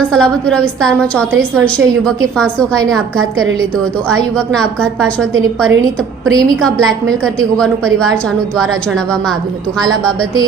સલાબતપુરા વિસ્તારમાં ચોત્રીસ વર્ષીય યુવકે ફાંસો ખાઈને આપઘાત કરી લીધો હતો. આ યુવકના આપઘાત પાછળ તેની પરિણીત પ્રેમિકા બ્લેકમેલ કરતી હોવાનું પરિવારજનો દ્વારા જણાવવામાં આવ્યું હતું. હાલ આ બાબતે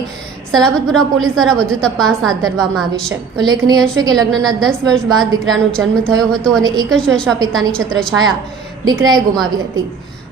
સલાબતપુરા પોલીસ દ્વારા વધુ તપાસ હાથ ધરવામાં આવી છે. ઉલ્લેખનીય છે કે લગ્નના દસ વર્ષ બાદ દીકરાનો જન્મ થયો હતો અને એક જ વર્ષમાં પિતાની છત્રછાયા દીકરાએ ગુમાવી હતી.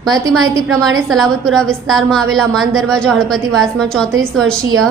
મળતી માહિતી પ્રમાણે સલાબતપુરા વિસ્તારમાં આવેલા માન દરવાજા હળપતિવાસમાં ચોત્રીસ વર્ષીય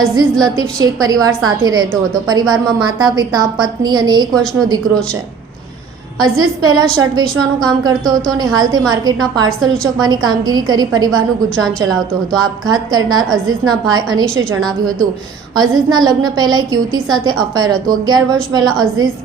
અઝીઝ લતીફ શેખ પરિવાર સાથે રહેતો હતો. પરિવારમાં માતા, પિતા, પત્ની અને એક વર્ષનો દીકરો છે. અઝીઝ પહેલા શર્ટ વેચવાનું કામ કરતો હતો અને હાલ તે માર્કેટના પાર્સલ ઉચકવાની કામગીરી કરી પરિવારનું ગુજરાન ચલાવતો હતો. આપઘાત કરનાર અઝીઝના ભાઈ અનીશે જણાવ્યું હતું. અઝીઝના લગ્ન પહેલાં એક યુવતી સાથે અફેર હતું. અગિયાર વર્ષ પહેલાં અઝીઝ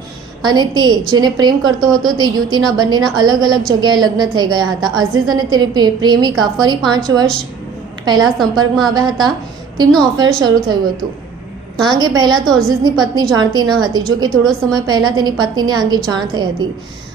અને તે જેને પ્રેમ કરતો હતો તે યુવતીના બંનેના અલગ અલગ જગ્યાએ લગ્ન થઈ ગયા હતા. અઝીઝ અને તેની પ્રેમિકા ફરી પાંચ વર્ષ પહેલાં સંપર્કમાં આવ્યા હતા. તેમનું અફેર શરૂ થયું હતું. આ અંગે પહેલાં તો અઝીઝની પત્ની જાણતી ન હતી, જો કે થોડો સમય પહેલાં તેની પત્નીને અંગે જાણ થઈ હતી.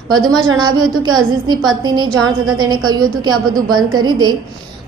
વધુમાં જણાવ્યું હતું કે અઝીઝની પત્નીને જાણ થતાં તેણે કહ્યું હતું કે આ બધું બંધ કરી દે.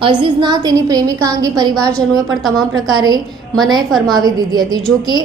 અઝીઝના તેની પ્રેમિકા અંગે પરિવારજનોએ પણ તમામ પ્રકારે મનાઈ ફરમાવી દીધી હતી, જો કે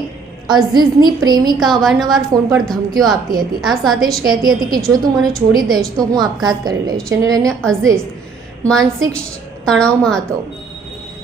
અઝીઝની પ્રેમિકા અવારનવાર ફોન પર ધમકીઓ આપતી હતી. આ સાથે જ કહેતી હતી કે, જો તું મને છોડી દઈશ, તો હું આપઘાત કરી લઈશ. જેને લઈને અઝીઝ માનસિક તણાવમાં હતો.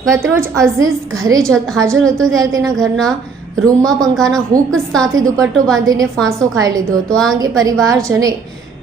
ગતરોજ અઝીઝ ઘરે હાજર હતો ત્યારે તેના ઘરના રૂમમાં પંખાના હુક સાથે દુપટ્ટો બાંધીને ફાંસો ખાઈ લીધો હતો. આ અંગે પરિવારજને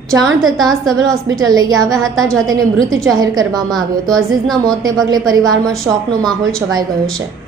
જાણ થતાં સિવિલ હોસ્પિટલ લઈ આવ્યા હતા, જ્યાં તેને મૃત જાહેર કરવામાં આવ્યો હતો. અઝીઝના મોતને પગલે પરિવારમાં શોકનો માહોલ છવાઈ ગયો છે.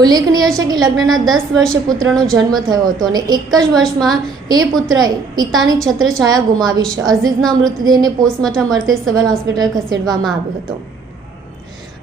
ઉલ્લેખનીય છે કે લગ્નના દસ વર્ષે પુત્રનો જન્મ થયો હતો અને એક જ વર્ષમાં એ પુત્રએ પિતાની છત્રછાયા ગુમાવી છે. અઝીઝના મૃતદેહને પોસ્ટમોર્ટમ અર્થે સિવિલ હોસ્પિટલ ખસેડવામાં આવ્યો હતો.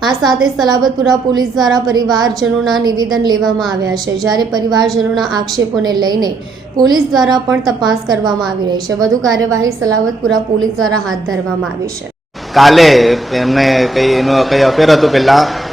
આ સાથે સલાબતપુરા પોલીસ દ્વારા પરિવારજનોના નિવેદન લેવામાં આવ્યા છે. જ્યારે પરિવારજનોના આક્ષેપોને લઈને પોલીસ દ્વારા પણ તપાસ કરવામાં આવી રહી છે. વધુ કાર્યવાહી સલાબતપુરા પોલીસ દ્વારા હાથ ધરવામાં આવી છે. કાલે એમને કંઈ એનો કંઈ અફેર હતો પહેલાં?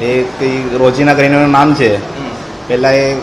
એ કંઈ રોજીના કરીને એનું નામ છે. પહેલાં એ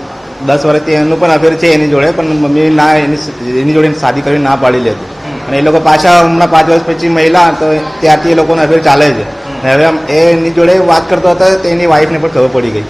દસ વર્ષથી એનું પણ અફેર છે એની જોડે, પણ મમ્મી ના એની એની જોડે શાદી કરી ના પાડી લેતી. અને એ લોકો પાછા હમણાં પાંચ વર્ષ પછી મહિલા, તો ત્યારથી એ લોકોનો અફેર ચાલે છે. હવે એ એની જોડે વાત કરતો હતો, તો એની વાઈફને પણ ખબર પડી ગઈ.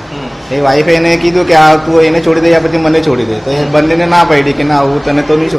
એ વાઈફે એને કીધું કે આ તું એને છોડી દે, યા પછી મને છોડી દે. તો એ બંનેને ના પાડી કે ના, હું તને તો નહીં છોડ